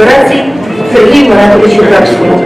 операцій Сергію Маратовичу Крапському.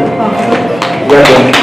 Дякую.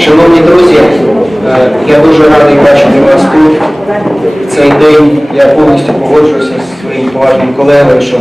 Шановні друзі, е, я дуже радий бачити вас тут. В Цей день я повністю погоджуюся зі своїм поважним колегою, що,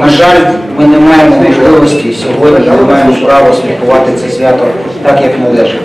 на жаль, ми не маємо можливості сьогодні, не маємо права святкувати це свято так, як належить.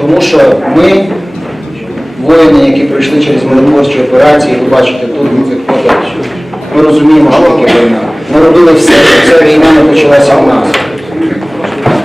Тому що ми, воїни, які пройшли через миротворчі операції, ви бачите тут цих фото, ми розуміємо, що таке війна. Ми робили все, щоб ця війна не почалася в нас.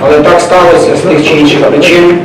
Але так сталося з тих чи інших причин,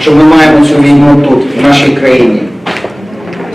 що ми маємо цю війну тут, в нашій країні.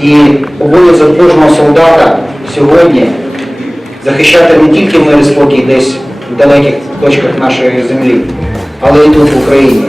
І обов'язок кожного солдата сьогодні захищати не тільки мир і спокій десь в далеких точках нашої землі, але і тут, в Україні.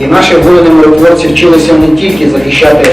І наші воїни миротворці вчилися не тільки захищати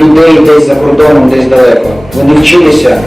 людей десь за кордоном, десь далеко. Вони вчилися,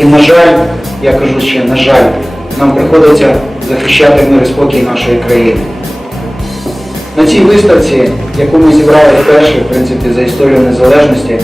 і, на жаль, я кажу ще, на жаль, нам приходиться захищати мир і спокій нашої країни. На цій виставці, яку ми зібрали вперше, в принципі, за історію незалежності,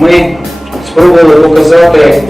ми спробували показати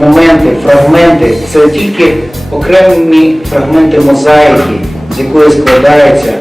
моменти, фрагменти. Це тільки окремі фрагменти мозаїки, з якої складається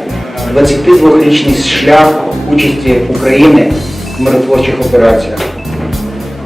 22-річний шлях участі України в миротворчих операціях.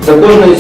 За кожною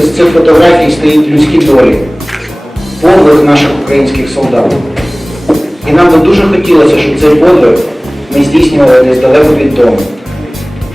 з цих фотографій стоїть людські долі, подвиг наших українських солдат. І нам би дуже хотілося, щоб цей подвиг ми здійснювали десь далеко від дому.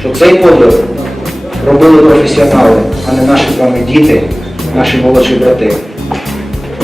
Щоб цей подвиг робили професіонали, а не наші з вами діти, наші молодші брати.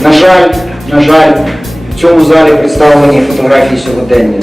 На жаль, на жаль, в цьому залі представлені фотографії сьогодення.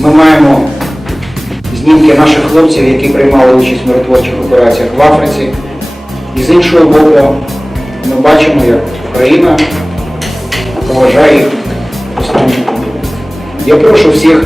Ми маємо знімки наших хлопців, які приймали участь в миротворчих операціях в Африці. І з іншого боку, ми бачимо, як Україна поважає їх останню. Я прошу всіх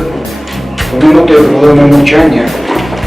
в минуту хвилини мовчання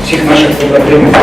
всіх наших побратимів.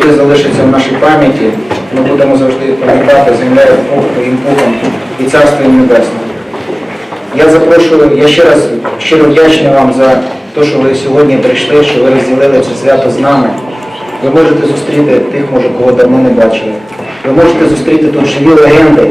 Завжди залишиться в нашій пам'яті. Ми будемо завжди пам'ятати землею твоїм пухом і царством небесним. Я запрошую, я ще раз щиро вдячний вам за те, що ви сьогодні прийшли, що ви розділили це свято з нами. Ви можете зустріти тих, може, кого давно не бачили. Ви можете зустріти тут живі легенди,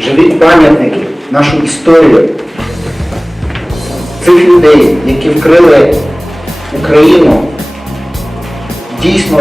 живі пам'ятники, нашу історію цих людей, які вкрили Україну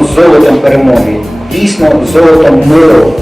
дійсно золотом перемоги, дійсно золотом миру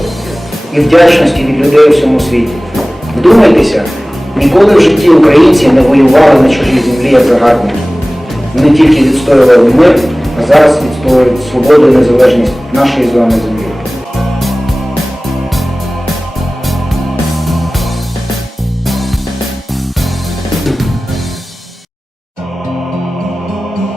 і вдячності від людей у всьому світі. Вдумайтеся, ніколи в житті українці не воювали на чужій землі як загарбники. Вони тільки відстоювали мир, а зараз відстоюють свободу і незалежність нашої з вами землі.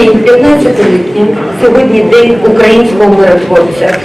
Сьогодні 15 липня, сьогодні День українського миротворця.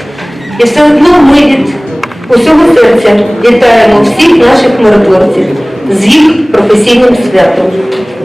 І все одно ми від усього серця вітаємо всіх наших миротворців з їх професійним святом.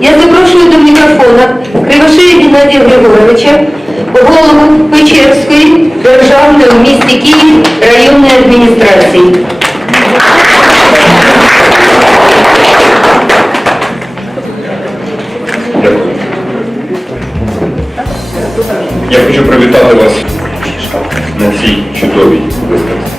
Я запрошую до мікрофона Кривошея Геннадія Григоровича, голову Печерської державної в місті Київ районної адміністрації. Я хочу привітати вас на цій чудовій виставці.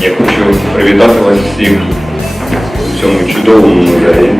Я хочу привітати вас всіх у цьому чудовому музеї.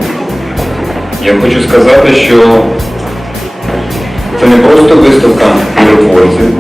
Я хочу сказати, що це не просто виставка миротворців,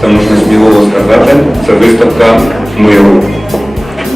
це можна сміливо сказати, це виставка миру.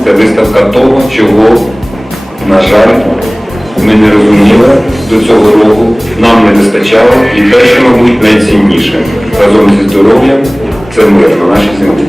Це виставка того, чого, на жаль, ми не розуміли до цього року, нам не вистачало і те, що, мабуть, найцінніше разом зі здоров'ям це мир на нашій землі.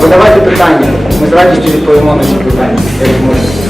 Задавайте питання, ми з радістю відповімо на ці питання, як можна.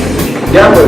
Дякую.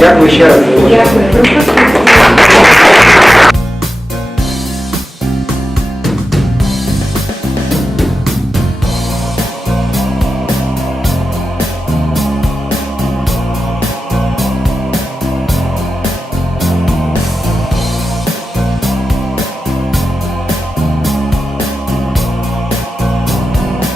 Дякую ще раз. Дякую.